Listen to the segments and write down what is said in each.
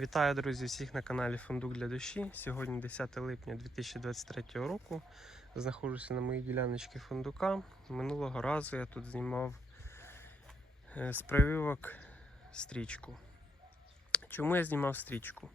Вітаю, друзі, всіх на каналі Фундук для душі. Сьогодні 10 липня 2023 року. Знаходжуся на моїй діляночці фундука. Минулого разу я тут знімав е, з прививок стрічку. Чому я знімав стрічку?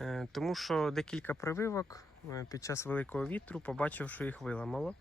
Е, Тому що декілька прививок е, під час великого вітру побачив, що їх виламало.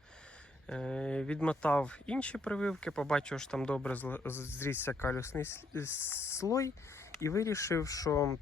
Відмотав інші прививки, побачив, що там добре зрісся калюсний слой, і вирішив, що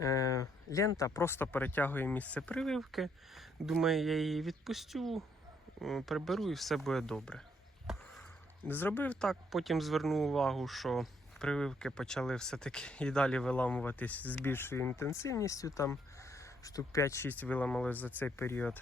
е, лента просто перетягує місце прививки. Думаю, я її відпустю, е, приберу і все буде добре. Зробив так, потім звернув увагу, що прививки почали все-таки і далі виламуватись з більшою інтенсивністю. Там штук 5-6 виламалось за цей період.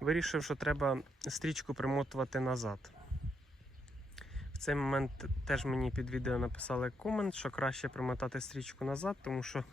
Вирішив, що треба стрічку примотувати назад. Цей момент теж мені під відео написали комент, що краще примотати стрічку назад, тому що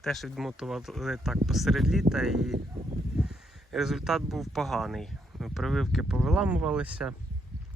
теж відмотували так посеред літа і результат був поганий. Прививки повиламувалися,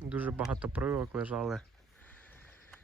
дуже багато прививок лежали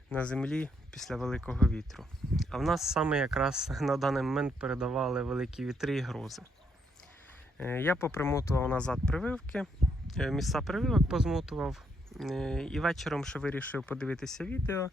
на землі після великого вітру. А в нас саме якраз на даний момент передавали великі вітри і грози. Е, Я попримотував назад прививки, е, місця прививок позмотував. Е, І вечором ще вирішив подивитися відео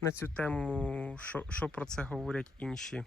на цю тему, що, що про це говорять інші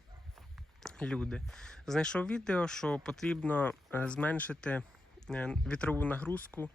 люди. Знайшов відео, що потрібно е, зменшити е, вітрову нагрузку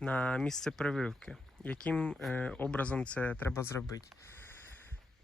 на місце прививки. Яким образом це треба зробити?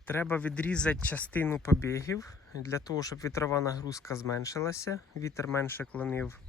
Треба відрізати частину побігів для того, щоб вітрова нагрузка зменшилася, вітер менше клонив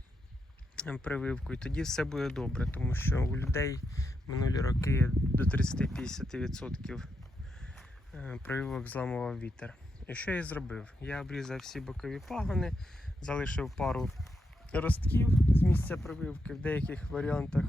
е, прививку, і тоді все буде добре, тому що у людей минулі роки до 30-50% е, прививок зламував вітер. І що я зробив? Я обрізав всі бокові пагони, залишив пару ростків з місця прививки, в деяких варіантах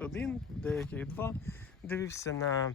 один, в деяких два. Дивився на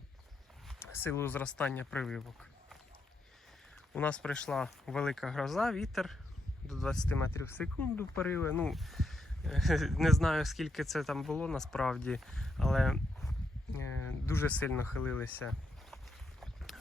силу зростання прививок. У нас прийшла велика гроза, вітер до 20 метрів в секунду парили. Ну, не знаю скільки це там було насправді, але дуже сильно хилилися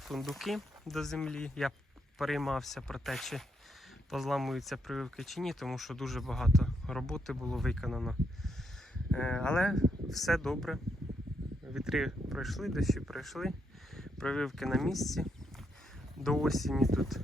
фундуки до землі. Я переймався про те, чи позламуються прививки чи ні, тому що дуже багато роботи було виконано. Е, Але все добре. Вітри пройшли, дощі пройшли, прививки на місці. До осені тут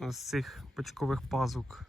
з цих почкових пазук.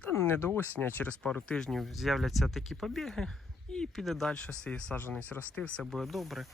Та не до осені, а через пару тижнів з'являться такі побіги і піде далі свій саджанець рости, все буде добре.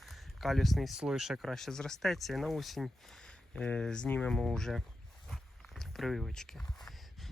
Калюсний слой ще краще зростеться і на осінь е, знімемо вже прививочки.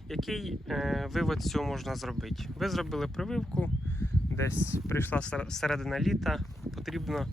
Який е, вивод з цього можна зробити? Ви зробили прививку, десь прийшла середина літа, потрібно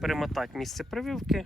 перемотати місце прививки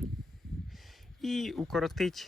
і укоротити,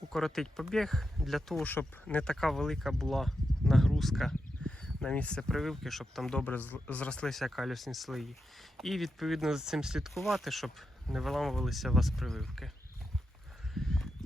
укоротити побіг для того, щоб не така велика була нагрузка на місце прививки, щоб там добре зрослися калюсні слої. І відповідно за цим слідкувати, щоб не виламувалися у вас прививки.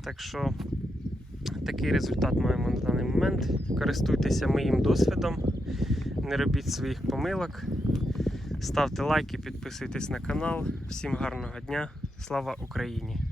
Так що такий результат маємо на даний момент. Користуйтеся моїм досвідом, не робіть своїх помилок. Ставте лайки, підписуйтесь на канал. Всім гарного дня. Слава Україні!